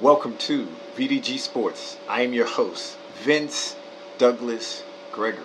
Welcome to VDG Sports. I am your host, Vince Douglas Gregory.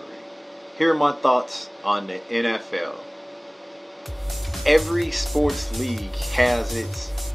Here are my thoughts on the NFL. Every sports league has its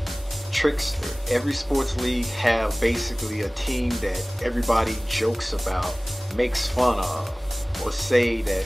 trickster. Every sports league have basically a team that everybody jokes about, makes fun of, or say that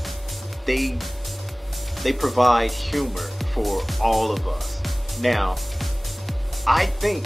they they provide humor for all of us. Now, I think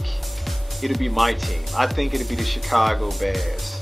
it'll be my team. I think it'll be the Chicago Bears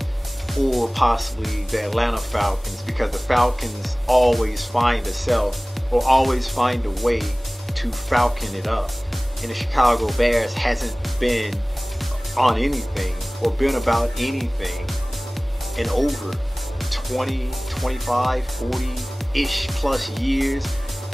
or possibly the Atlanta Falcons because the Falcons always find a self or always find a way to falcon it up. And the Chicago Bears hasn't been on anything or been about anything in over 20, 25, 40 ish plus years.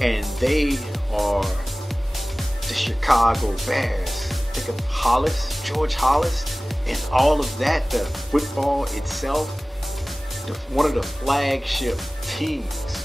And they are the Chicago Bears. Halas, George Halas, and all of that, the football itself, the, one of the flagship teams.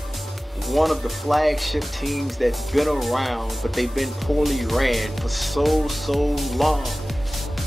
One of the flagship teams that's been around, but they've been poorly ran for so, so long.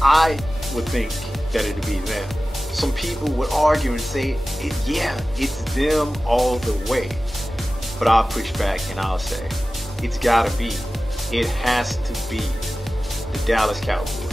I would think that it'd be them. Some people would argue and say, yeah, it's them all the way. But I'll push back and I'll say, it's gotta be. It has to be the Dallas Cowboys.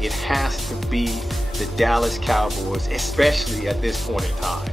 It has to be the Dallas Cowboys, especially at this point in time.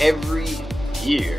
Every year,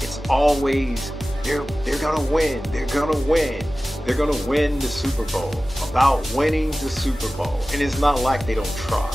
it's always they're they're gonna win. They're gonna win. They're gonna win the Super Bowl. About winning the Super Bowl, and it's not like they don't try.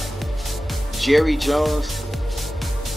Jerry Jones,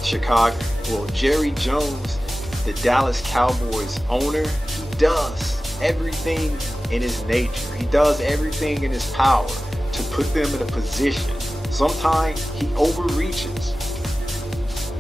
Chicago. Well, Jerry Jones, the Dallas Cowboys owner, he does everything in his nature. He does everything in his power to put them in a position. Sometimes he overreaches.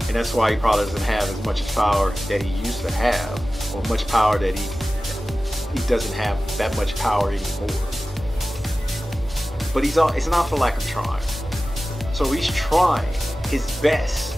And that's why he probably doesn't have as much power that he used to have, or much power that he he doesn't have that much power anymore. But he's all, it's not for lack of trying. So he's trying his best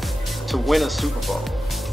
to win a Super Bowl,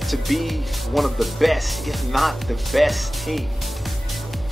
to be one of the best, if not the best team.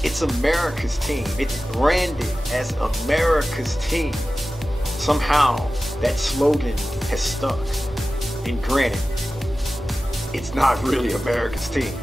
It's America's team. It's branded as America's team. Somehow that slogan has stuck. And granted, it's not really America's team.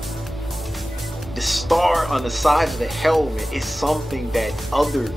The star on the side of the helmet is something that other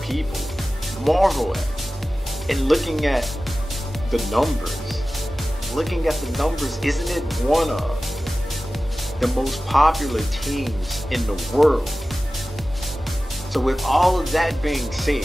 people marvel at. And looking at the numbers, looking at the numbers, isn't it one of the most popular teams in the world? So with all of that being said,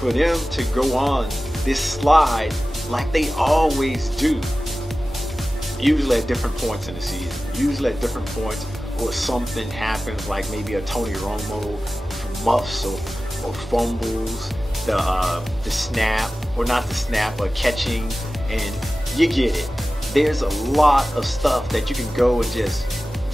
for them to go on this slide like they always do, usually at different points in the season, usually at different points or something happens like maybe a Tony Romo muffs or, or fumbles the uh, the snap or not the snap but catching and you get it there's a lot of stuff that you can go and just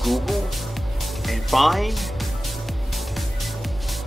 google and find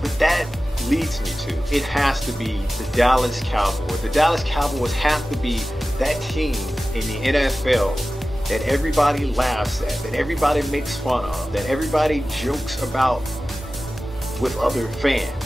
but that leads me to it has to be the Dallas Cowboys. The Dallas Cowboys have to be that team in the NFL that everybody laughs at, that everybody makes fun of, that everybody jokes about with other fans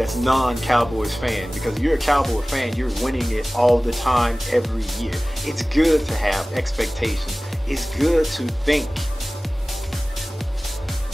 that's non-Cowboys fan because you're a Cowboy fan, you're winning it all the time every year. It's good to have expectations. It's good to think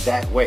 that way.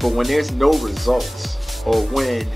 But when there's no results or when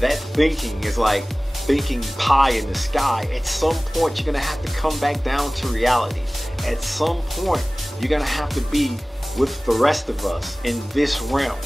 that thinking is like thinking pie in the sky, at some point you're gonna have to come back down to reality. At some point, you're gonna have to be with the rest of us in this realm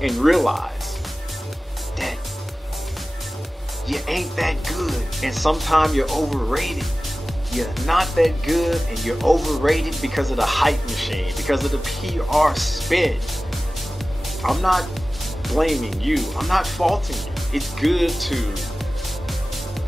and realize you ain't that good and sometimes you're overrated. You're not that good and you're overrated because of the hype machine, because of the PR spin. I'm not blaming you. I'm not faulting you. It's good to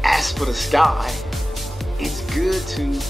ask for the sky. It's good to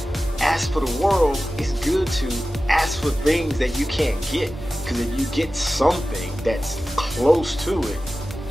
ask for the world. It's good to ask for things that you can't get. Because if you get something that's close to it,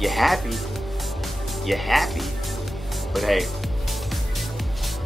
you're happy. You're happy. But hey,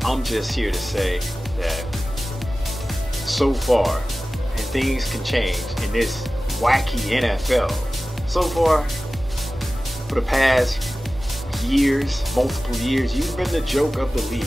I'm just here to say that so far, and things can change in this wacky NFL. So far, for the past years, multiple years, you've been the joke of the league.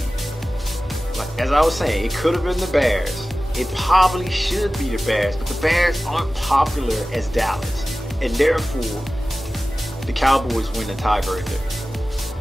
Like as I was saying, it could have been the Bears. It probably should be the Bears, but the Bears aren't popular as Dallas, and therefore the Cowboys win the tiebreaker.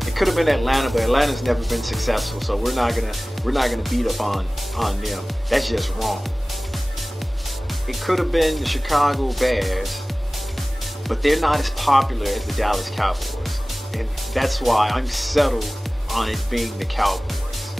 It could have been Atlanta, but Atlanta's never been successful, so we're not gonna we're not gonna beat up on on them. That's just wrong. It could have been the Chicago Bears, but they're not as popular as the Dallas Cowboys, and that's why I'm settled on it being the Cowboys.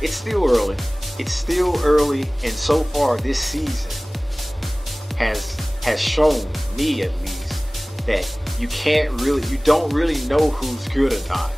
It's still early. It's still early, and so far this season has has shown me at least that you can't really, you don't really know who's good or not.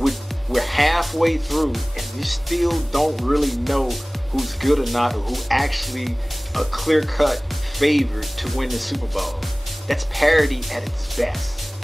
We're, we're halfway through, and you still don't really know who's good or not, or who actually a clear-cut favorite to win the Super Bowl. That's parity at its best.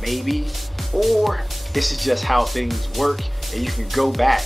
Maybe, or this is just how things work, and you can go back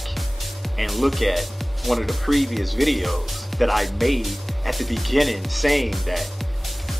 and look at one of the previous videos that I made at the beginning saying that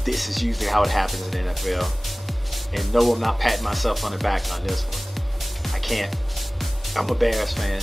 this is usually how it happens in the NFL. And no, I'm not patting myself on the back on this one. I can't. I'm a Bears fan.